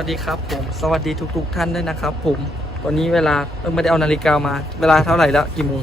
สวัสดีครับผม สวัสดีทุกๆท่านด้วยนะครับ ผม ตอนนี้เวลาเออไม่ได้เอานาฬิกามา เวลาเท่าไหร่แล้วกี่โมง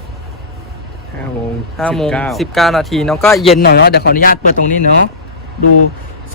ห้าโมงห้าโมงเก้าสิบเก้านาทีเนาะก็เย็นหน่อยเนาะเดี๋ยวขออนุญาตเปิดตรงนี้เนาะดู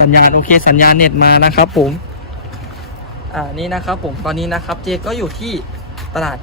สัญญาณโอเค สัญญาณเน็ตมานะครับ ผม อ่านี่นะครับ ผมตอนนี้นะครับ เจก็อยู่ที่ตลาด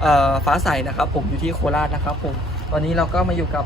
เอ่อฟ้าใสนะครับ ผมอยู่ที่โคราชนะครับ ผม ตอนนี้เราก็มาอยู่กับ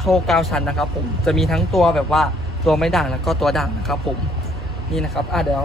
โชว์เก้าชั้นนะครับ ผมจะมีทั้งตัวแบบว่าตัวไม่ด่างแล้วก็ตัวด่างนะครับ ผมนี่นะครับอะเดี๋ยว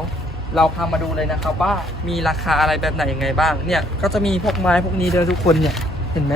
เราพามาดูเลยนะครับว่ามีราคาอะไรแบบไหนยังไงบ้างเนี่ยก็จะมีพวกไม้พวกนี้เด้อทุกคนเนี่ยเห็นไหม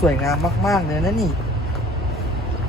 สวยงามมากๆเลยนะนี่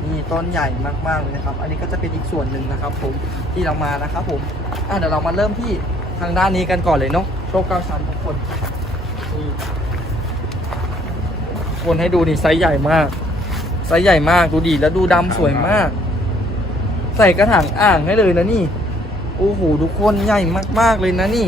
นี่ต้นใหญ่มากๆเลยนะครับ อันนี้ก็จะเป็นอีกส่วนหนึ่งนะครับ ผมที่เรามานะครับ ผมอะเดี๋ยวเรามาเริ่มที่ทางด้านนี้กันก่อนเลยเนาะโชว์เก้าชั้นทุกคนนี่คนให้ดูนี่ไซส์ใหญ่มากไซส์ใหญ่มากดูดีแล้วดูดำสวยมาก ใส่กระถางอ่างให้เลยนะนี่ โอ้โหทุกคนใหญ่มากๆเลยนะนี่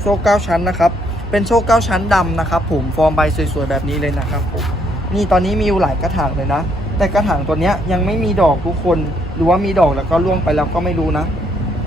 โชว์เก้าชั้นนะครับ เป็นโชว์เก้าชั้นดำนะครับผมฟอร์มใบสวยๆแบบนี้เลยนะครับผมนี่ตอนนี้มีอยู่หลายกระถางเลยนะ แต่กระถางตัวเนี้ยยังไม่มีดอกทุกคน หรือว่ามีดอกแล้วก็ร่วงไปแล้วก็ไม่รู้นะ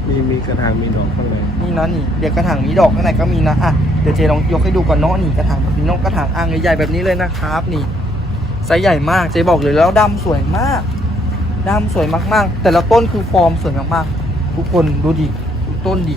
มีมีกระถางมีดอกข้างในนี่นะนี่เดี๋ยวกระถางมีดอกข้างในก็มีนะอะเดี๋ยวเจลองยกให้ดูก่อนเนาะนี่กระถางแบบนี้เน้องกระถางอ่างใหญ่ๆแบบนี้เลยนะครับ นี่ไซส์ใหญ่มากเจบอกเลยแล้วดำสวยมากดำสวยมากๆ แต่ละต้นคือฟอร์มสวยมากๆ ทุกคนดูดิดูต้นดิ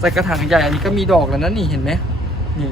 ใส่กระถางใหญ่อันนี้ก็มีดอกแล้วนะนี่เห็นไหมนี่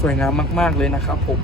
สวยงามมาก ๆเลยนะครับ ผม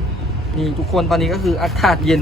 นี่ทุกคนตอนนี้ก็คืออากาศเย็น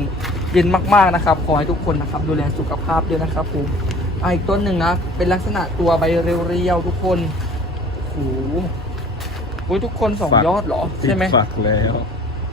เย็นมากๆนะครับ ขอให้ทุกคนนะครับ ดูแลสุขภาพด้วยนะครับ ผมอะอีกต้นหนึ่งนะเป็นลักษณะตัวใบเรียวๆทุกคนโอ้โหโอ้ยทุกคนสองยอดเหรอติดใช่ไหมฝักแล้ว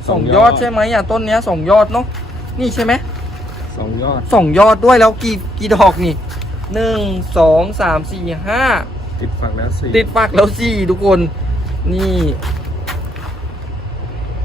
สองยอดใช่ไหมอะต้นเนี้ยสองยอดเนาะนี่ใช่ไหม สองยอด สองยอดด้วยแล้วกี่กี่ดอกนี่ หนึ่งสองสามสี่ห้าติดฝักแล้วสี่ติดปากแล้วสี่ทุกคน นี่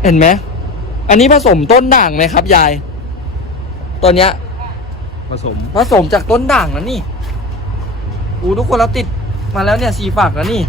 เห็นไหมอันนี้ผสมต้นด่างไหมครับยายตัวเนี้ยผสมผสมจากต้นด่างนะนี่อูทุกคนเราติดมาแล้วเนี่ยสีฝักแล้วนี่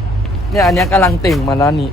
เนี่ยอันเนี้ยกำลังเต่งมาแล้วนี่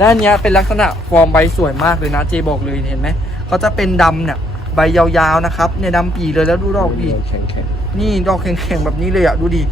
ด้านเนี้ยเป็นลักษณะฟอร์มใบสวยมากเลยนะเจบอกเลยเห็นไหมเขาจะเป็นดำเนี่ย ใบยาวๆนะครับเนี่ยดำปีเลยแล้วดูดอกดีแข็งแข็งนี่ดอกแข็งๆแบบนี้เลยอะดูดิ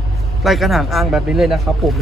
ไล่กระถางอ่างแบบนี้เลยนะครับ ผม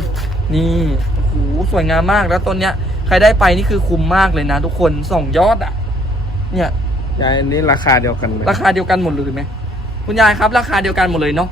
นี่โอ้โหสวยงามมากแล้วต้นเนี้ยใครได้ไปนี่คือคุ้มมากเลยนะ ทุกคนสองยอดอะ เนี่ยๆยายอันนี้ราคาเดียวกันไหมราคาเดียวกันหมดเลยไหมคุณยายครับ ราคาเดียวกันหมดเลยเนาะ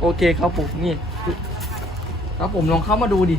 โอเคครับผมนี่ครับผมลองเข้ามาดูดิ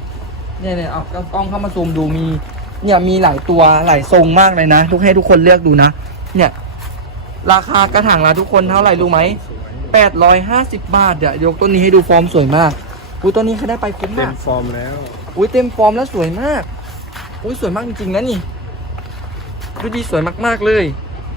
เนี่ยเนี่ยเอากล้องเข้ามาซูมดูมี เนี่ยมีหลายตัวหลายทรงมากเลยนะ ทุกให้ทุกคนเลือกดูนะเนี่ย ราคากระถางละทุกคนเท่าไหร่รู้ไหมสวยแปดร้อยห้าสิบบาทเดี๋ยวยกต้นนี้ให้ดูฟอร์มสวยมากอุ้ยต้นนี้เขาได้ไปคุ้มเต็มามกฟอร์มแล้วอุ้ยเต็มฟอร์มแล้วสวยมากอุ้ยสวยมากจริงๆนะนี่ดูดีสวยมากๆเลย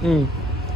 นี่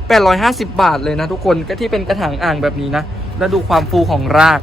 แปดร้อยห้าสิบบาทเลยนะทุกคนก็ที่เป็นกระถางอ่างแบบนี้นะแล้วดูความฟูของราก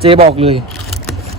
เจบอกเลย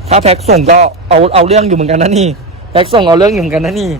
ถ้าแพ็คส่งก็เอาเอาเรื่องอยู่เหมือนกันนะนี่แพ็คส่งเอาเรื่องอยู่เหมือนกันนะนี่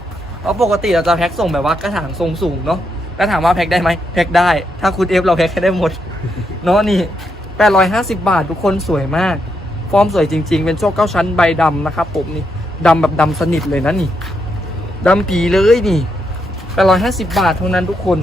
เพราะปกติเราจะแพ็คส่งแบบว่ากระถางทรงสูงเนาะ แล้วถามว่าแพ็คได้ไหมแพ็คได้ ถ้าคุณเอฟเราแพ็คให้ได้หมด เนาะนี่ 850 บาททุกคนสวยมาก ฟอร์มสวยจริง ๆ เป็นโชคเก้าชั้นใบดำนะครับผมนี่ดำแบบดำสนิทเลยนะนี่ดำปีเลยนี่ 850 บาทเท่านั้นทุกคน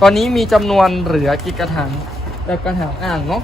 ตอนนี้มีจำนวนเหลือกี่กระถางแบบกระถางอ่างเนาะ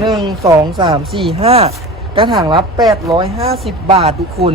หนึ่งสองสามสี่ห้ากระถางละ850 บาททุกคน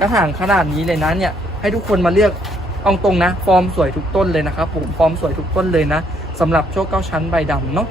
กระถางขนาดนี้เลยนะเนี่ย ให้ทุกคนมาเลือก เอาตรงนะ ฟอร์มสวยทุกต้นเลยนะครับผมฟอร์มสวยทุกต้นเลยนะสำหรับโชคเก้าชั้นใบดำเนาะ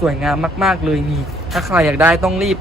สวยงามมากๆเลยนี่ถ้าใครอยากได้ต้องรีบ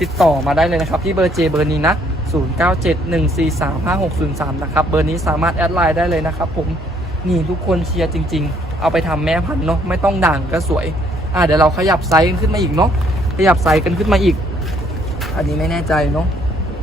ติดต่อมาได้เลยนะครับ ที่เบอร์เจเบอร์นี้นะ0971435603นะครับเบอร์นี้สามารถแอดไลน์ได้เลยนะครับผมนี่ทุกคนเชียร์จริง ๆ เอาไปทำแม่พันธุ์เนาะไม่ต้องด่างก็สวยอะเดี๋ยวเราขยับไซส์กันขึ้นมาอีกเนาะขยับไซส์กันขึ้นมาอีก อันนี้ไม่แน่ใจเนาะ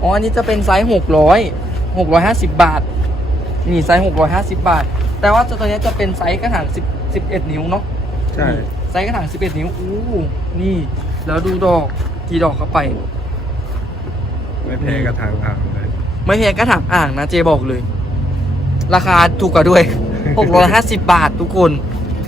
อ๋ออันนี้จะเป็นไซส์600 650บาท นี่ไซส์650 บาท แต่ว่าตัวนี้จะเป็นไซส์กระถาง10 11 นิ้วเนาะใช่นี่ไซส์กระถาง11 นิ้วอู้นี่ แล้วดูดอกกี่ดอกเข้าไป ไม่แพ้กระถางอ่างเลยไม่เพียงกระถางอ่างนะเจบอกเลย ราคาถูกกว่าด้วย 650 บาททุกคน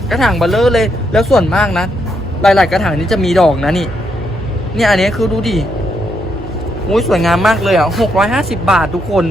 กระถางเบลเลอร์เลย แล้วส่วนมากนะ หลาย ๆ กระถางนี้จะมีดอกนะนี่ เนี่ยอันนี้คือดูดิอุ้ยสวยงามมากเลยอะ650 บาททุกคน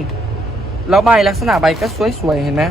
แล้วใบลักษณะใบก็สวยๆเห็นไหม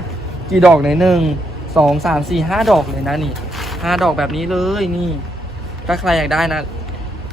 กี่ดอกในหนึ่งสองสามสี่ห้าดอกเลยนะนี่ห้าดอกแบบนี้เลยนี่ ถ้าใครอยากได้นะ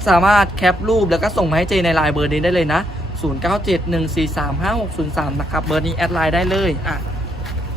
สามารถแคปรูปแล้วก็ส่งมาให้เจในไลน์เบอร์นี้ได้เลยนะ 0971435603 นะครับ เบอร์นี้แอดไลน์ได้เลยอะ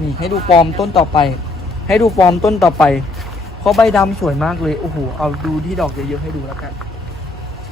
นี่ให้ดูฟอร์มต้นต่อไป ให้ดูฟอร์มต้นต่อไปเพราะใบดำสวยมากเลยโอ้โหเอาดูที่ดอกเยอะๆให้ดูแล้วกัน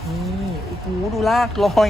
นี่โอ้โหดูลากลอย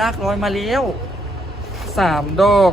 ลากลอยมาแล้ว สามดอก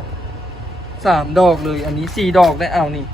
สามดอกเลยอันนี้สี่ดอกได้เอานี่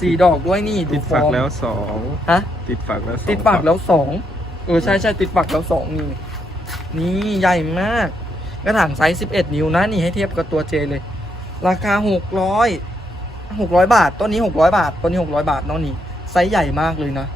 สี่ดอกด้วยนี่ดูติดฟฝัอกร์มแล้วสองฮะติดฝักแล้วสองติดปากแล้วสองเออใช่ใช่ติดปากแล้วสองนี่ นี่ใหญ่มากกระถางไซส์สิบเอ็ดนิ้วนะนี่ให้เทียบกับตัวเจเลย ราคาหกร้อยหกร้อยบาทต้นนี้หกร้อยบาทต้นนี้หกร้อยบาทเน้องนี่ไซส์ใหญ่มากเลยนะ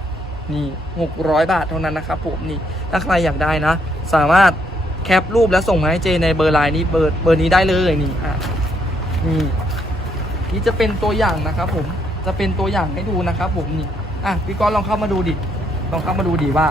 นี่หกร้อยบาทเท่านั้นนะครับผมนี่ถ้าใครอยากได้นะ สามารถ แคปรูปแล้วส่งมาให้เจในเบอร์ไลน์นี้เบอร์เบอร์นี้ได้เลยนี่อะนี่นี่จะเป็นตัวอย่างนะครับผมจะเป็นตัวอย่างให้ดูนะครับผมนี่อะพี่กรณ์ลองเข้ามาดูดิลองเข้ามาดูดิว่า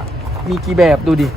มีกี่แบบดูดิ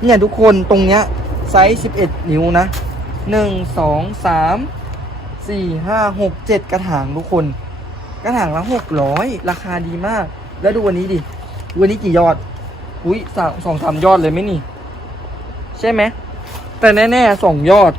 เนี่ยทุกคนตรงเนี้ยไซส์11 นิ้วนะหนึ่งสองสามสี่ห้าหกเจ็ดกระถางทุกคน กระถางละหกร้อยราคาดีมาก แล้วดูวันนี้ดิ วันนี้กี่ยอด อุ้ยสามสองสามยอดเลยไหมนี่ ใช่ไหม แต่แน่ๆสองยอด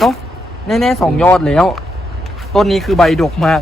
เนาะแน่ๆสองยอดแล้ว ต้นนี้คือใบดกมาก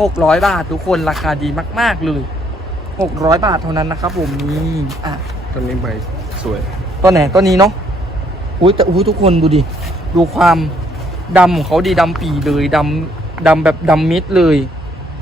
หกร้อยบาททุกคนราคาดีมาก ๆเลยหกร้อยบาทเท่านั้นนะครับ ผมนี่อะต้นนี้ใบสวยต้นไหนต้นนี้เนาะอุ้ยแต่อุ้ยทุกคนดูดิ ดูความดำของเขาดีดำปีเลยดำดำแบบดำมิดเลย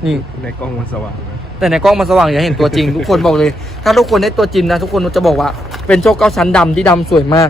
นี่ในกล้องมันสว่างนะแต่ในกล้องมันสว่างอย่าเห็นตัวจริง ทุกคนบอกเลย ถ้าทุกคนได้ตัวจริงนะทุกคนจะบอกว่า เป็นโชคเก้าชั้นดำที่ดำสวยมาก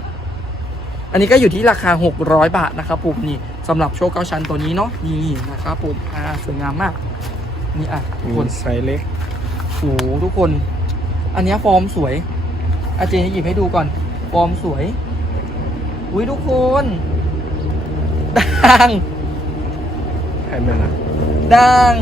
อันนี้ก็อยู่ที่ราคา 600 บาทนะครับผมนี่สำหรับโชคเก้าชั้นตัวนี้เนาะนี่นะครับผมอ่าสวยงามมากนี่อะทุกมีคนไซส์เล็กโอ้โหทุกคน อันเนี้ยฟอร์มสวย อาเจนหยิบให้ดูก่อน ฟอร์มสวยอุ้ยทุกคนดังแค่นั้นนะด่าง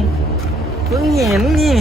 เพิ่งเห็นนี่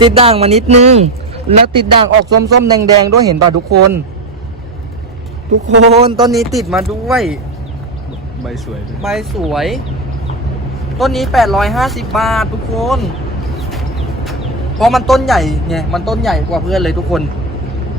ติดด่างมานิดนึง แล้วติดด่างออกส้มๆแดงๆด้วยเห็นป่ะทุกคน ทุกคนต้นนี้ติดมาด้วย ใบสวยเลยใบสวย ต้นนี้ 850 บาททุกคน เพราะมันต้นใหญ่ไงมันต้นใหญ่กว่าเพื่อนเลยทุกคน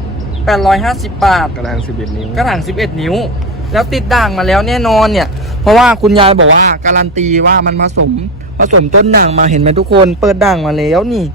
850 บาท กระถางสิบเอ็ดนิ้ว กระถาง 11 นิ้ว แล้วติดด่างมาแล้วแน่นอนเนี่ย เพราะว่าคุณยายบอกว่าการันตีว่ามันผสมผสมต้นด่างมาเห็นไหมทุกคน เปิดด่างมาแล้วนี่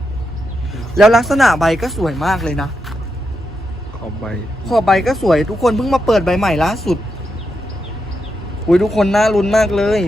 แล้วลักษณะใบก็สวยมากเลยนะข อบใบ ขอบใบก็สวย ทุกคนเพิ่งมาเปิดใบใหม่ล่าสุดอุ้ยทุกคนน่าลุ้นมากเลย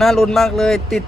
น่าลุ้นมากเลย ติด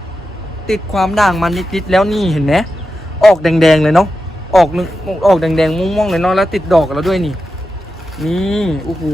ติดความด่างมานิดๆแล้วนี่เห็นไหมออกแดงๆเลยเนาะออกนึงออกแดงๆม่วงๆเลยเนาะแล้วติดดอกแล้วด้วยนี่ นี่โอ้โห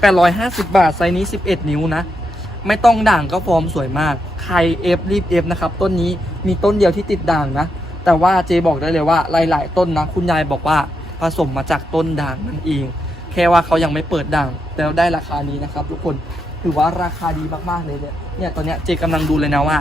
แปดร้อยห้าสิบบาทไซส์นี้สิบเอ็ดนิ้วนะไม่ต้องด่างก็ฟอร์มสวยมาก ใครเอฟรีบเอฟนะครับ ต้นนี้มีต้นเดียวที่ติดด่างนะ แต่ว่าเจบอกได้เลยว่าหลาย ๆ ต้นนะ คุณยายบอกว่า ผสมมาจากต้นด่างนั่นเอง แค่ว่าเขายังไม่เปิดด่าง แต่ได้ราคานี้นะครับ ทุกคนถือว่าราคาดีมากๆเลยเนี่ยเนี่ยตอนเนี้ยเจกำลังดูเลยนะว่า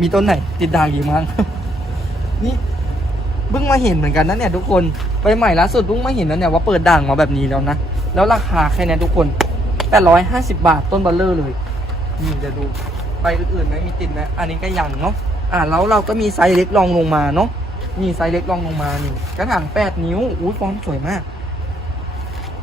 มีต้นไหนติดด่างอยู่มั้งนี่เพิ่งมาเห็นเหมือนกันนะเนี่ยทุกคนไปใหม่ล่าสุดเพิ่งมาเห็นนะเนี่ยว่าเปิดด่างมาแบบนี้แล้วนะแล้วราคาแค่นี้ทุกคนแปดร้อยห้าสิบาทต้นบัลเลอร์เลยนี่จะดูใบอื่นๆไหมมีติดไหมอันนี้ก็ยังเนาะอ่าแล้วเราก็มีไซส์เล็กรองลงมาเนาะ นี่ไซส์เล็กรองลงมานี่กระถางแปดนิ้วอุ้ฟอร์มสวยมาก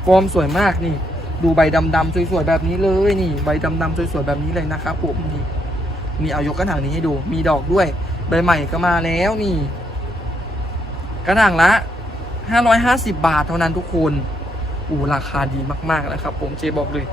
ฟอร์มสวยมากนี่ ดูใบดำๆสวยๆแบบนี้เลยนี่ ใบดำๆสวยๆแบบนี้เลยนะครับผมนี่มีเอายกกระถางนี้ให้ดู มีดอกด้วย ใบใหม่ก็มาแล้วนี่ กระถางละห้าร้อยห้าสิบาทเท่านั้นทุกคนอู้ราคาดีมากๆนะครับ ผมเจบอกเลย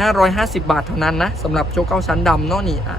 ห้าร้อยห้าสิบาทเท่านั้นนะสำหรับโชคเก้าชั้นดำเนาะนี่อะ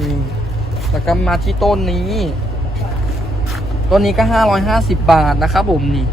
นี่แล้วก็มาที่ต้นนี้ ต้นนี้ก็ห้าร้อยห้าสิบาทนะครับผมนี่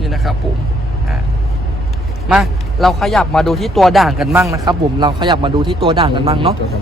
นี่นะครับผมอะมาเราขยับมาดูที่ตัวด่างกันบ้างนะครับผมเราขยับมาดูที่ตัวด่างกันบ้างเนาะตัวด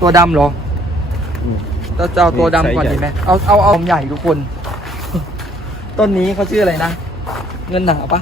ตัวดำเหรอำอืมเราจะเอาตัวดำก่อนมีไซส์ใหญ่ดีไหมเอาเอาเอาใหญ่ทุกคน ต้นนี้เขาชื่ออะไรนะ เงินหนาปะ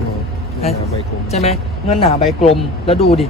อืมให้ใบกลมใช่ไหมเงินหนาใบกลมแล้วดูดิ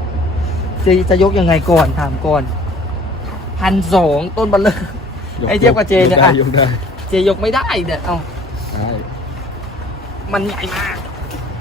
จะจะยกยังไงก่อนถามก่อนพันสองต้นบัลเลอร์ก ไอ้เทียบกับเจเนี่ยกได้อะยกได้เจยกไม่ได้เด็ดเอาได้มันใหญ่มาก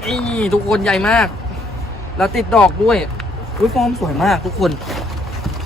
นี่ทุกคนใหญ่มาก แล้วติดดอกด้วยอุ้ยฟอร์มสวยมากทุกคน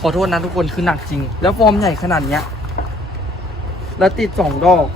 ขอโทษนะทุกคนคือหนักจริง แล้วฟอร์มใหญ่ขนาดเนี้ย แล้วติดสองดอก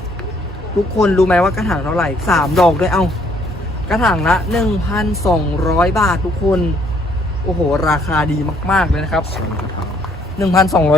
ทุกคนรู้ไหมว่ากระถางเท่าไหร่สามดอกด้วยเอ้ากระถางละ1,200บาททุกคน โอ้โห ราคาดีมาก ๆ เลยนะครับสวนกระถาง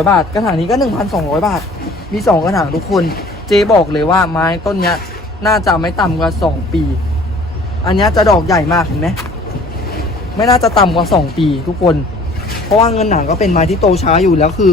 1,200บาท กระถางนี้ก็1,200บาท มี2กระถางทุกคน เจบอกเลยว่าไม้ต้นเนี้ย น่าจะไม่ต่ำกว่า2ปี อันเนี้ยจะดอกใหญ่มากเห็นไหมไม่น่าจะต่ำกว่า2ปีทุกคน เพราะว่าเงินหนังก็เป็นไม้ที่โตช้าอยู่แล้วคือ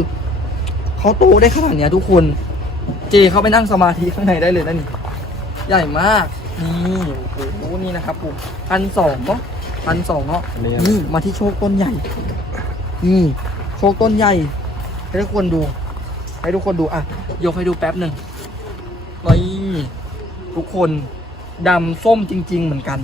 เขาโตได้ขนาดเนี้ยทุกคน เจเขาไปนั่งสมาธิข้างในได้เลยนะนี่ใหญ่มากนี่โอ้โหนี่นะครับผมพันสองเนาะพันสองเนาะอันนี้นี่มาที่โชคต้นใหญ่นี่โชคต้นใหญ่ให้ทุกคนดู ให้ทุกคนดูอะ ยกให้ดูแป๊บหนึ่งนี่ทุกคนดำส้มจริง ๆ เหมือนกัน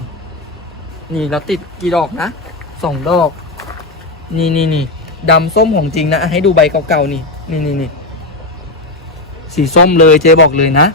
นี่แล้วติดกี่ดอกนะสองดอก นี่นี่นี่ดำส้มของจริงนะอะให้ดูใบเก่าๆนี่ นี่นี่นี่สีส้มเลยเจ๊บอกเลยนะ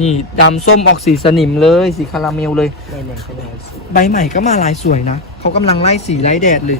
นี่ดำส้มออกสีสนิมเลย สีคาราเมลเลยได้ไหมเขาได้สีใบใหม่ก็มาลายสวยนะเขากำลังไล่สีไล่แดดเลย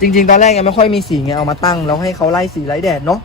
จริง ๆ ตอนแรกยังไม่ค่อยมีสีไงเอามาตั้งแล้วให้เขาไล่สีไล่แดดเนาะ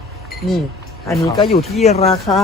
นี่ อันนี้ก็อยู่ที่ราคา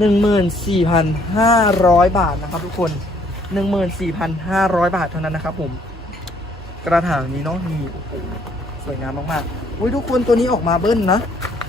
14,500 บาทนะครับทุกคน 14,500 บาทเท่านั้นนะครับผม กระถางนี้เนาะนี่สวยงามมากๆอุ้ยทุกคนตัวนี้ออกมาเบิ้ลนะ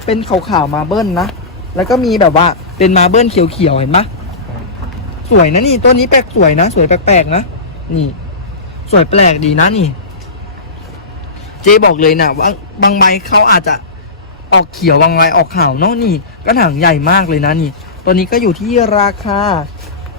เป็นขาวๆมาเบิ้ลนะ แล้วก็มีแบบว่าเป็นมาเบิ้ลเขียวๆเห็นไหมสวยนะนี่ต้นนี้แปลกสวยนะ สวยแปลกๆนะ นี่ สวยแปลกดีนะนี่ เจ๊บอกเลยนะว่าบางใบเขาอาจจะ ออกเขียวบางใบออกขาวเนาะนี่กระถางใหญ่มากเลยนะนี่ ตัวนี้ก็อยู่ที่ราคา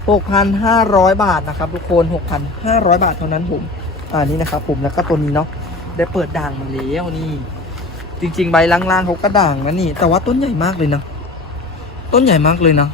6,500 บาทนะครับ ทุกคน 6,500 บาทเท่านั้นผมอ่านี่นะครับผมแล้วก็ตัวนี้เนาะได้เปิดด่างมาแล้วนี่ จริง ๆ ใบล่างๆเขาก็ด่างนะนี่ แต่ว่าต้นใหญ่มากเลยนะต้นใหญ่มากเลยนะ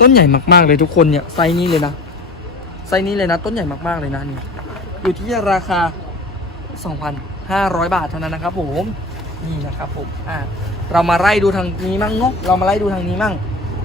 ต้นใหญ่มากๆเลยทุกคนเนี่ยไซส์นี้เลยนะไซส์นี้เลยนะ ต้นใหญ่มากๆเลยนะนี่อยู่ที่ราคา 2,500 บาทเท่านั้นนะครับผม นี่นะครับผมอ่าเรามาไล่ดูทางนี้มั่งเนาะเรามาไล่ดูทางนี้มั่ง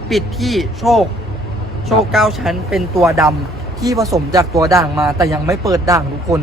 ปิดที่โชค โชคเก้าชั้นเป็นตัวดำที่ผสมจากตัวด่างมา แต่ยังไม่เปิดด่างทุกคน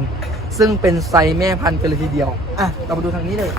ซึ่งเป็นไซส์แม่พันธุ์กันเลยทีเดียวอะเรามาดูทางนี้เลย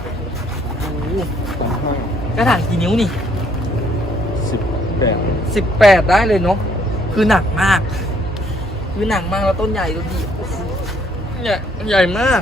โอ้โหสองห้ากระถางกี่นิ้วนี่สิบแปดสิบแปดได้เลยเนาะคือหนักมาก คือหนักมากแล้วต้นใหญ่ดูดิโอ้โหเนี่ยใหญ่มาก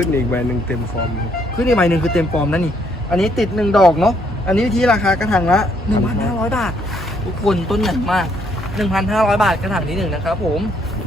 ขึ้นอีกใบหนึ่งเต็มฟอร์มขึ้นอีกใบหนึ่งคือเต็มฟอร์มนะนี่ อันนี้ติดหนึ่งดอกเนาะ อันนี้ที่ราคากระถางละหนึ่งพันห้าร้อยบาท ทุกคนต้นใหญ่มากหนึ่งพันห้าร้อยบาทกระถางที่หนึ่งนะครับผม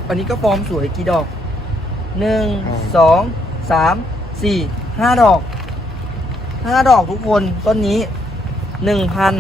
อันนี้ก็ฟอร์มสวยกี่ดอกหนึ่งสองสามสี่ห้าดอกห้าดอกทุกคนต้นนี้หนึ่งพัน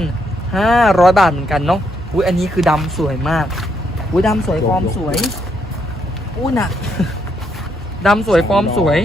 ห้าร้อยบาทเหมือนกันเนาะ อุ้ยอันนี้คือดำสวยมากอุ้ยดำสวยฟอร์มสวยอุ้ยน่ะดำสวยฟอร์มสวย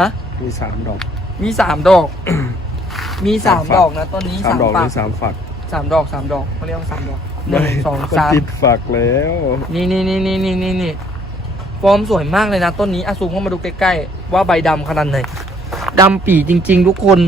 ฮะ มีสามดอกมีสามดอก มีสามสามฝักดอกนะต้นนี้สามดอกหฝัรือสามฝักสามดอกสามดอกเขาเรียกว่าสามดอกหนึ่งสองก็สามติดฝักแล้วนี่นี่นี่นี่นี่นี่นี่ฟอร์มสวยมากเลยนะต้นนี้อาซูมเข้ามาดูใกล้ๆว่าใบดำขนาดไหนดำปีจริง ๆ ทุกคน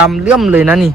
ดำเลื่อมเลยนะนี่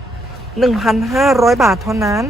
หนึ่งพันห้าร้อยบาทเท่านั้น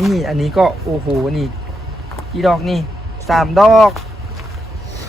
นี่อันนี้ก็โอ้โหนี่กี่ดอกนี่สามดอก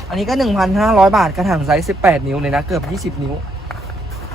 อันนี้ก็หนึ่งพันห้าร้อยบาทกระถางไซส์สิบแปดนิ้วเลยนะ เกือบยี่สิบนิ้ว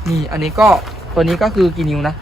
นี่อันนี้ก็ตัวนี้ก็คือกี่นิ้วนะ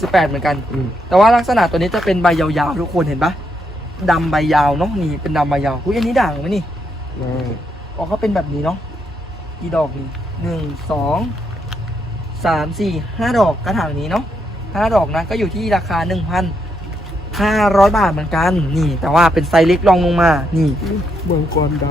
สิบแปดเหมือนกันอืมแต่ว่าลักษณะตัวนี้จะเป็นใบยาวๆทุกคนเห็นปะดำใบยาวเนาะนี่เป็นดำใบยาวอุ้ยอันนี้ด่างไหมนี่อ่าอ๋อเขาเป็นแบบนี้เนาะกี่ดอกนี่หนึ่งสองสามสี่ห้าดอกกระถางนี้เนาะห้าดอกนะก็อยู่ที่ราคาหนึ่งพันห้าร้อยบาทเหมือนกัน นี่ แต่ว่าเป็นไซส์เล็กรองลงมา นี่เมืองกรด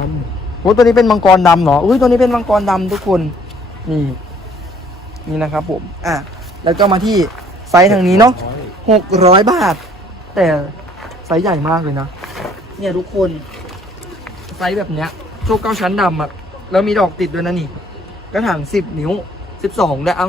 โอ้ยตัวนี้เป็นมังกรดำเหรออุ้ยตัวนี้เป็นมังกรดำทุกคน นี่ นี่นะครับผม อะ แล้วก็มาที่ไซส์ทางนี้เนาะร้อยหกร้อยบาท แต่ไซส์ใหญ่มากเลยนะ เนี่ยทุกคน ไซส์แบบเนี้ย โชคเก้าชั้นดำอะแล้วมีดอกติดด้วยนะนี่กระถางสิบนิ้วสิบสองได้เอา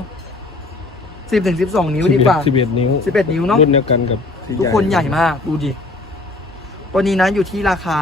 สิบถึงสิบสองนิ้วดีกว่าสิบเอ็ดนิ้วสิบเอ็ดนิ้วเนอะรุ่นเดียวกันกับที่ทุกคนใหญ่มาก ดูดิ ตัวนี้นะอยู่ที่ราคา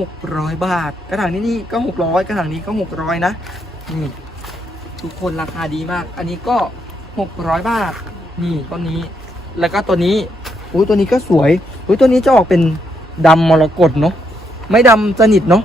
หกร้อยบาท กระถางนี้นี่ก็หกร้อยกระถางนี้ก็หกร้อยนะนี่ทุกคนราคาดีมาก อันนี้ก็หกร้อยบาท นี่ต้นนี้ แล้วก็ตัวนี้อุ้ยตัวนี้ก็สวยอุ้ยตัวนี้จะออกเป็นดำมรกตเนาะไม่ดำสนิทเนาะ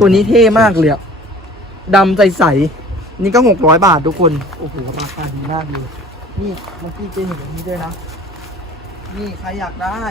ตัวนี้เท่มากเลยอะดำใสๆนี่ก็หกร้อยบาททุกคนโอ้โหราคาดีมากเลยนี่เมื่อกี้เจเห็นแบบนี้ด้วยนะนี่ใครอยากได้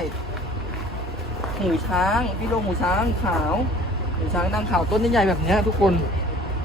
หูช้างพี่โลหูช้างขาวหูช้างดำขาวต้นใหญ่แบบนี้ทุกคน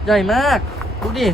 ใหญ่มากดูดิ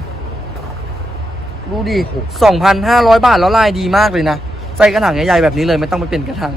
ดูดิสองพันห้าร้อยบาทแล้วลายดีมากเลยนะใส่กระถางใหญ่ๆแบบนี้เลยไม่ต้องไปเป็นกระถาง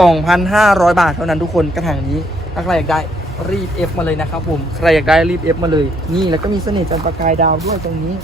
สองพันห้าร้อยบาทเท่านั้นทุกคนกระถางนี้ถ้าใครอยากได้รีบเอฟมาเลยนะครับผมใครอยากได้รีบเอฟมาเลย นี่แล้วก็มีเสน่ห์จันประกายดาวด้วยตรงนี้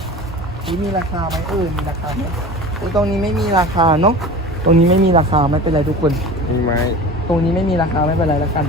นี่มีราคาไหมเออมีราคาไหมตรงนี้ไม่มีราคาเนาะตรงนี้ไม่มีราคาไม่เป็นไรทุกคน มีไม้ ตรงนี้ไม่มีราคาไม่เป็นไรแล้วกัน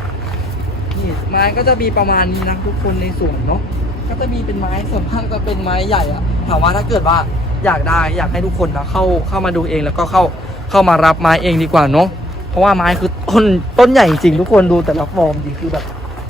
นี่ไม้ก็จะมีประมาณนี้นะทุกคนในสวนเนาะ ก็จะมีเป็นไม้ส่วนมากจะเป็นไม้ใหญ่อะถามว่าถ้าเกิดว่าอยากได้อยากให้ทุกคนนะเข้าเข้ามาดูเองแล้วก็เข้าเข้ามารับไม้เองดีกว่าเนาะ เพราะว่าไม้คือต้นต้นใหญ่จริงทุกคนดูแต่ละฟอร์มดีคือแบบ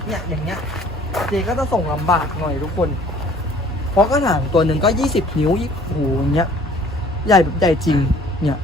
เนี่ยอย่างเงี้ยเจก็จะส่งลำบากหน่อยทุกคน เพราะกระถางตัวหนึ่งก็ยี่สิบนิ้วยี่โอ้โหอย่างเงี้ย ใหญ่แบบใหญ่จริง เนี่ย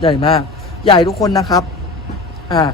ใหญ่มาก ใหญ่ทุกคนนะครับ อ่า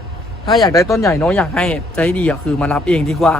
ถ้าอยากได้ต้นใหญ่เนาะอยากให้ใจดีอะคือมารับเองดีกว่า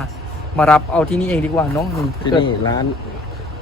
มารับเอาที่นี่เองดีกว่าเนาะนี่ที่นี่ร้าน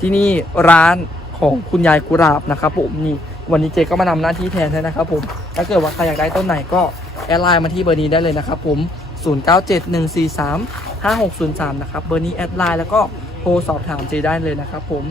ที่นี่ร้านของคุณยายกุหลาบนะครับผมนี่วันนี้เจก็มานำหน้าที่แทนให้นะครับผมถ้าเกิดว่าใครอยากได้ต้นไหนก็แอดไลน์มาที่เบอร์นี้ได้เลยนะครับผม 0971435603 นะครับเบอร์นี้แอดไลน์แล้วก็โทรสอบถามเจได้เลยนะครับผม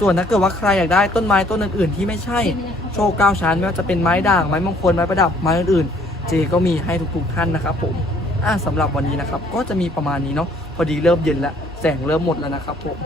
ส่วนถ้าเกิดว่าใครอยากได้ต้นไม้ต้นอื่น ๆ ที่ไม่ใช่โชว์เก้าชั้นไม่ว่าจะเป็นไม้ด่างไม้มงคลไม้ประดับไม้อื่นๆ เจก็มีให้ทุกๆท่านนะครับผมอ่าสำหรับวันนี้นะครับ ก็จะมีประมาณนี้เนาะพอดีเริ่มเย็นแล้วแสงเริ่มหมดแล้วนะครับผม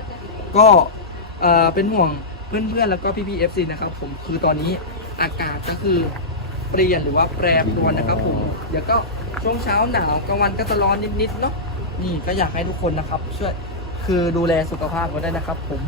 ก็เอ่อเป็นห่วงเพื่อนๆแล้วก็พี่ๆ FC นะครับผมคือตอนนี้อากาศก็คือเปลี่ยนหรือว่าแปรปรวนนะครับผมเดี๋ยวก็ช่วงเช้าหนาวกลางวันก็จะร้อนนิดๆเนาะนี่ก็อยากให้ทุกคนนะครับ ช่วยคือดูแลสุขภาพกันได้นะครับ ผม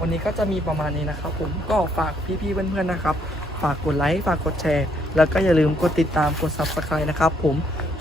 วันนี้ก็จะมีประมาณนี้นะครับ ผมก็ฝากพี่ๆเพื่อนๆนะครับ ฝากกดไลค์ ฝากกดแชร์ แล้วก็อย่าลืมกดติดตามกด Subscribe นะครับผม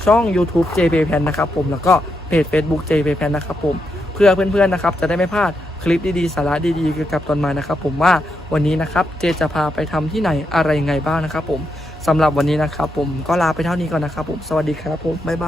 ช่อง YouTube JP Pen นะครับผมแล้วก็เพจ Facebook JP Pen นะครับผมเพื่อเพื่อนๆนะครับจะได้ไม่พลาดคลิปดีๆ สาระดีๆเกี่ยวกับต้นไม้นะครับ ผมว่าวันนี้นะครับเจจะพาไปทำที่ไหนอะไรยังไงบ้างนะครับ ผมสำหรับวันนี้นะครับ ผมก็ลาไปเท่านี้ก่อนนะครับ ผมสวัสดีครับผมบ๊ายบาย